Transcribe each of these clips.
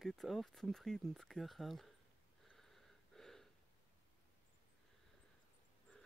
geht's auf zum Friedenskirchal.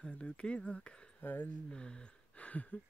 Hallo Georg. Hallo.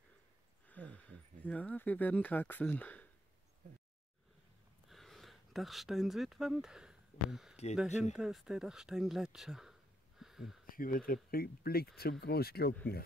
Ja, wir werden kraxeln. Dachstein Südwand, dahinter ist der Dachstein Gletscher. Und über der Blick zum Großglocken.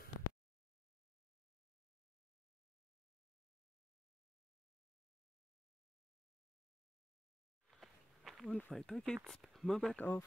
Und weiter geht's, mal bergauf.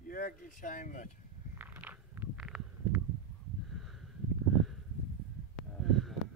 Jörgis Heimat.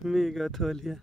Mega toll hier.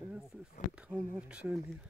Es ist so traumhaft schön hier.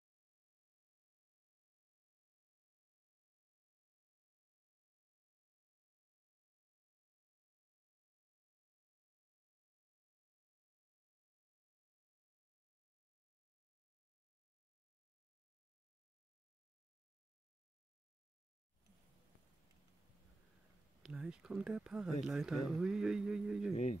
Gleich kommt der Paragleiter. Ja. Uiuiuiui. Schön.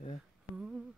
Ja. Oh,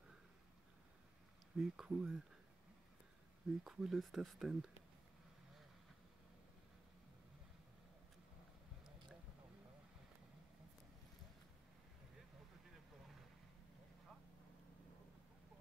wie cool. Wie cool ist das denn?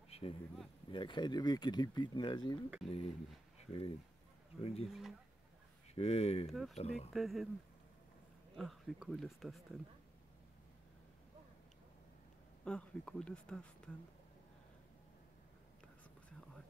Schön. Ja, keine wirklich bieten als ihm. Nee, schön. Und die, schön. Da fliegt er hin. Ach, wie cool ist das denn? Ach, wie cool ist das denn? Das muss ja auch.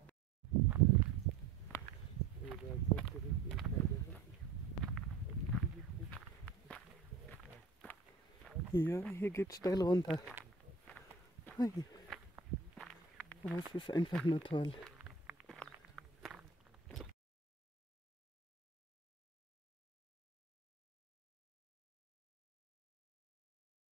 Ja, hier geht's steil runter. Aber es ist einfach nur toll.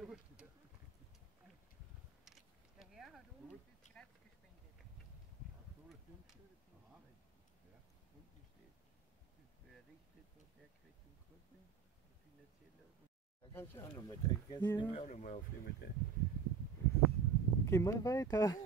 Der Herr hat uns das Kreuz gespendet. Da kannst du auch noch mit. Kannst du Ja. auch noch mal aufnehmen. mit der- Geh mal weiter.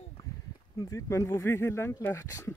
Dann sieht man, wo wir hier lang latschen.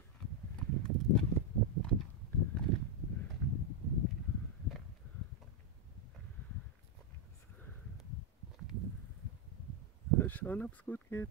Mal schauen, ob es gut geht.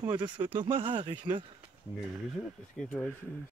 Aber das wird noch mal haarig, ne? Nö, wieso? Das geht heute. Und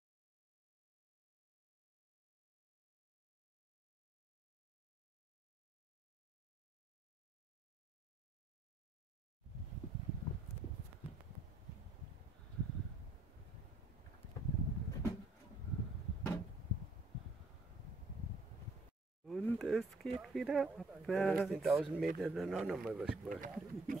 es geht wieder hast du abwärts. in 1000 Meter dann auch noch mal was gemacht.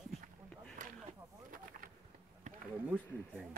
Aber muss nicht sein.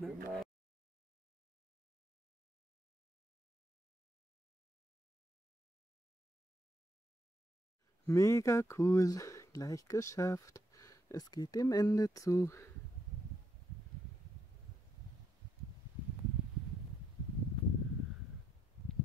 Immer Mega cool. Gleich geschafft. Es geht dem Ende zu.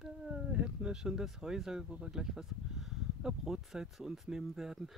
Da hätten wir schon das Häusel, wo wir gleich was auf Brotzeit zu uns nehmen werden.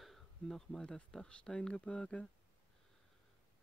Und nochmal das Dachsteingebirge.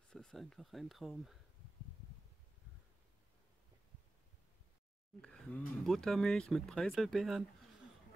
Es ist einfach ein Traum. Buttermilch mit Preiselbeeren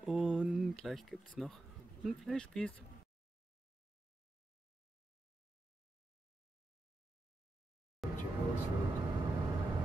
und gleich gibt's noch einen Fleischspieß.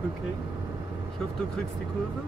Okay. Ich hoffe, du kriegst die Kurve.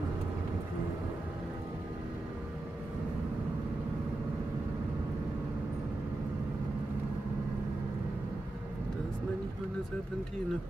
Das ist nämlich meine Serpentine.